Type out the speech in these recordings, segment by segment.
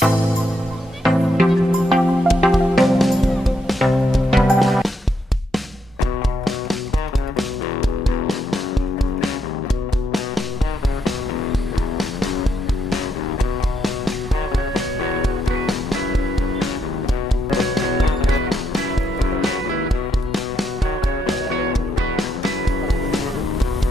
hello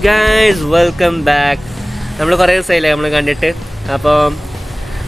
guys welcome back നമ്മൾ കുറേ ദിവസമായില്ലേ നമ്മൾ കണ്ടിട്ട്. അപ്പോൾ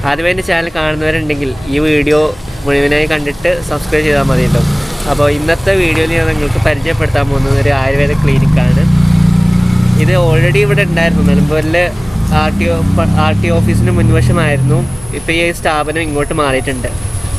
ആദ്യമേ എന്റെ ചാനൽ കാണുന്നവരുണ്ടെങ്കിൽ ഈ വീഡിയോ മുഴുവനായി കണ്ടിട്ട് സബ്സ്ക്രൈബ് ചെയ്താൽ മതി കേട്ടോ അപ്പോൾ ഇന്നത്തെ വീഡിയോയിൽ ഞാൻ നിങ്ങൾക്ക് പരിചയപ്പെടുത്താൻ പോകുന്നത് ഒരു ആയുർവേദ ക്ലിനിക്കാണ് ഇത് ഓൾറെഡി ഇവിടെ ഉണ്ടായിരുന്നു. നിലമ്പൂരിൽ R T O R T ഓഫീസിന് മുൻവശമായിരുന്നു. ഇപ്പോൾ ഈ സ്ഥാപനം ഇങ്ങോട്ട് മാറിയിട്ടുണ്ട്.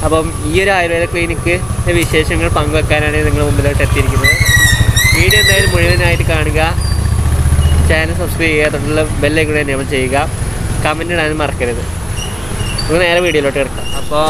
അപ്പം ഈ ഒരു ആയുർവേദ ക്ലിനിക്ക് വിശേഷങ്ങൾ പങ്കുവെക്കാനാണ് നിങ്ങൾ മുമ്പിലോട്ട് എത്തിയിരിക്കുന്നത്. വീഡിയോ എന്തായാലും മുഴുവനായിട്ട് കാണുക. ചാനൽ സബ്സ്ക്രൈബ് ചെയ്യുക തൊട്ടുള്ള ബെല്ലൈക്കൺ എനേബിൾ ചെയ്യുക. കമന്റ് ഇടാനും മറക്കരുത്. നമുക്ക് നേരെ വീഡിയോയിലോട്ട് കിടക്കാം. അപ്പോൾ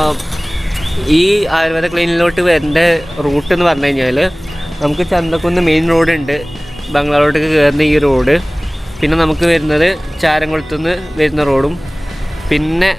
ഈ ആയുർവേദ ക്ലിനിക്കിലോട്ട് വരേണ്ട റൂട്ട് എന്ന് പറഞ്ഞു കഴിഞ്ഞാൽ നമുക്ക് ചന്തക്കുന്ന് മെയിൻ റോഡുണ്ട് ബംഗ്ലാവിലോട്ടേക്ക് കയറുന്ന ഈ റോഡ് പിന്നെ നമുക്ക് വരുന്നത് ചാരംകുളത്തുനിന്ന് വരുന്ന റോഡും പിന്നെ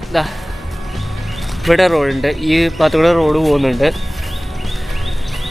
ഇവിടെ റോഡുണ്ട് ഈ പാത്തുകൂടെ റോഡ് പോകുന്നുണ്ട്.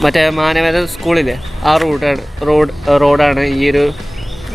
മറ്റേ മാനവേദ സ്കൂളിൽ ആ റൂട്ടാണ് റോഡ് റോഡാണ് ഈ ഒരു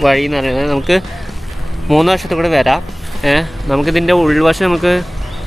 വഴി എന്ന് പറയുന്നത് നമുക്ക് മൂന്ന് വർഷത്തിൽ കൂടെ വരാം. ഏഹ് നമുക്കിതിന്റെ ഉൾവശം നമുക്ക്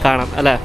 കാണാം അല്ലേ?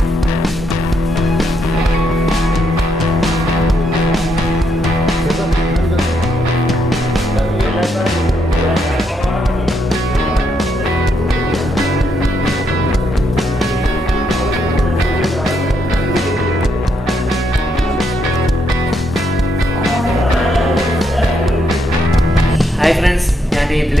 ഹായ് ഫ്രണ്ട്സ് ഞാൻ ഇതിൽ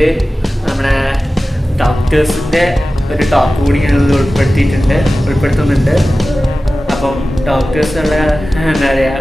നമ്മുടെ ഡോക്ടേഴ്സിന്റെ ഒരു ടോക്ക് കൂടി ഞാനത് ഉൾപ്പെടുത്തിയിട്ടുണ്ട് ഉൾപ്പെടുത്തുന്നുണ്ട്. അപ്പം ഡോക്ടേഴ്സുള്ള എന്താ പറയുക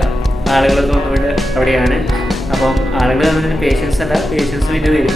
ആളുകളൊക്കെ വന്നുകൊണ്ട് അവിടെയാണ്. അപ്പം ആളുകൾ വന്നിട്ട് പേഷ്യൻസ് അല്ല പേഷ്യൻസും ഇത് വരും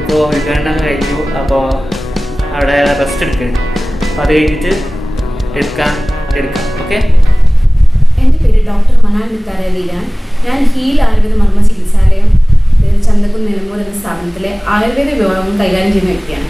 ഇപ്പോൾ ഉദ്ഘാടനം കഴിഞ്ഞു അപ്പോൾ അവിടെ റെസ്റ്റ് എടുക്കുന്നു അപ്പോൾ അത് കഴിഞ്ഞിട്ട് എടുക്കാം എടുക്കാം ഓക്കെ എന്റെ പേര് ഡോക്ടർ മനാൽ മിത്താരവീരാൻ ഞാൻ ഹീൽ ആയുർവേദ മർമ്മ ചികിത്സാലയം ഏഹ് ചന്തക്കുന്ന് നിലമ്പൂർ എന്ന സ്ഥാപനത്തിലെ ആയുർവേദ വിഭാഗം കൈകാര്യം ചെയ്യുന്ന വ്യക്തിയാണ്.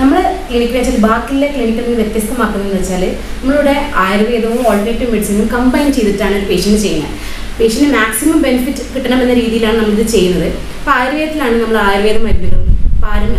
നമ്മൾ ക്ലിനിക്കിൽ വെച്ചാൽ ബാക്കിയുള്ള ക്ലിനിക്കിൽ നിന്ന് വ്യത്യസ്തമാക്കുന്നതെന്ന് വെച്ചാൽ നമ്മളിവിടെ ആയുർവേദവും ഓൾട്ടർനേറ്റീവ് മെഡിസിനും കമ്പൈൻ ചെയ്തിട്ടാണ് ഒരു പേഷ്യന്റ് ചെയ്യുന്നത്. പേഷ്യന് മാക്സിമം ബെനിഫിറ്റ് കിട്ടണമെന്ന രീതിയിലാണ് നമ്മളിത് ചെയ്യുന്നത്. അപ്പോൾ ആയുർവേദത്തിലാണ് നമ്മൾ ആയുർവേദ മരുന്നുകളും പാരം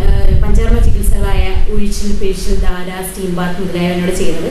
പഞ്ചകർമ്മ ചികിത്സകളായ ഉഴിച്ചിൽ പേഷ്യൽ ധാര സ്റ്റീം ബാത്ത് മുതലായവനോട് ചെയ്യുന്നത്.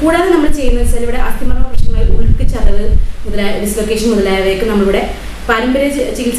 കൂടാതെ നമ്മൾ ചെയ്യുന്നത് വെച്ചാൽ ഇവിടെ അസ്ഥിമർമ്മ പ്രശ്നങ്ങൾ ഉൾക്ക് ചതവ് മുതലായ ഡിസ്ലൊക്കേഷൻ മുതലായവയൊക്കെ നമ്മളിവിടെ പാരമ്പര്യ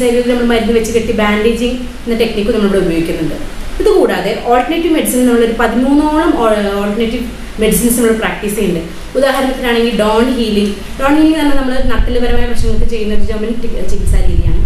രീതിയിൽ നമ്മൾ മരുന്ന് വെച്ച് കെട്ടി ബാൻഡേജിങ് എന്ന ടെക്നിക്ക് നമ്മളിവിടെ ഉപയോഗിക്കുന്നുണ്ട്. ഇതുകൂടാതെ ഓൾട്ടർനേറ്റീവ് മെഡിസിൻ നമ്മളൊരു പതിമൂന്നോളം ഓൾട്ടർനേറ്റീവ് മെഡിസിൻസ് നമ്മൾ പ്രാക്ടീസ് ചെയ്യുന്നുണ്ട്. ഉദാഹരണത്തിനാണെങ്കിൽ ഡോൺ ഹീലിംഗ് ഡോൺ ഹീലിംഗ് എന്ന് നമ്മൾ നട്ടലുപരമായ പ്രശ്നങ്ങൾക്ക് ചെയ്യുന്ന ഒരു ജർമ്മൻ ചികിത്സാ രീതിയാണ്.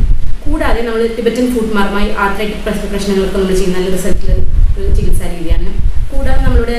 കൂടാതെ നമ്മൾ ടിബറ്റൻ ഫുഡ് മാർമായി ആർത്രൈറ്റിക് പ്രശ്നങ്ങൾക്ക് നമ്മൾ ചെയ്യുന്ന നല്ല റിസൾട്ടിൽ ഒരു ചികിത്സാ രീതിയാണ്. കൂടാതെ നമ്മളുടെ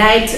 ഡയറ്റ്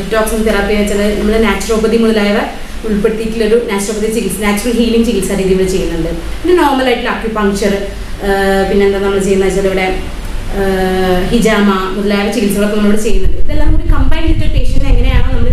ഡിറ്റോക്സിങ് തെറാപ്പി ചില നമ്മൾ നാച്ചുറോപ്പതി മുതലായവ ഉൾപ്പെടുത്തിയിട്ടുള്ളൊരു നാച്ചുറോപ്പതി ചികിത്സ നാച്ചുറൽ ഹീലിംഗ് ചികിത്സ രീതി ഇവിടെ ചെയ്യുന്നുണ്ട്. പിന്നെ നോർമലായിട്ടുള്ള അക്യുപങ്ക്ചർ പിന്നെന്താ നമ്മൾ ചെയ്യുന്നത് വെച്ചാൽ ഇവിടെ ഹിജാമ മുതലായ ചികിത്സകളൊക്കെ നമ്മൾ ചെയ്യുന്നുണ്ട്. ഇതെല്ലാം കൂടി കമ്പൈൻ ചെയ്തിട്ട് പേഷ്യന്റിനെ എങ്ങനെയാണ് നമ്മൾ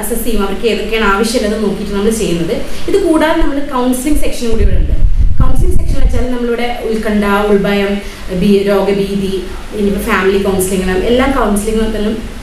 അസസ് ചെയ്യും. അവർക്ക് ഏതൊക്കെയാണ് ആവശ്യമുള്ളത് നോക്കിയിട്ട് നമ്മൾ ചെയ്യുന്നത്. ഇത് കൂടാതെ നമ്മൾ കൗൺസിലിംഗ് സെക്ഷൻ കൂടി ഇവിടെ ഉണ്ട്. കൗൺസിലിംഗ് സെക്ഷൻ വെച്ചാൽ നമ്മളിവിടെ ഉത്കണ്ഠ ഉൾഭയം ബി രോഗഭീതി ഇനിയിപ്പോൾ ഫാമിലി കൗൺസിലിംഗ് എല്ലാം കൗൺസിലിംഗ്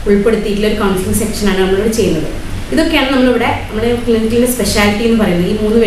ഉൾപ്പെടുത്തിയിട്ടുള്ള ഒരു കൗൺസിലിംഗ് സെക്ഷനാണ് നമ്മളിവിടെ ചെയ്യുന്നത്. ഇതൊക്കെയാണ് നമ്മളിവിടെ നമ്മുടെ ക്ലിനിക്കിന്റെ സ്പെഷ്യാലിറ്റി എന്ന് പറയുന്നത്. ഈ മൂന്ന്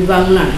വിഭാഗങ്ങളാണ്.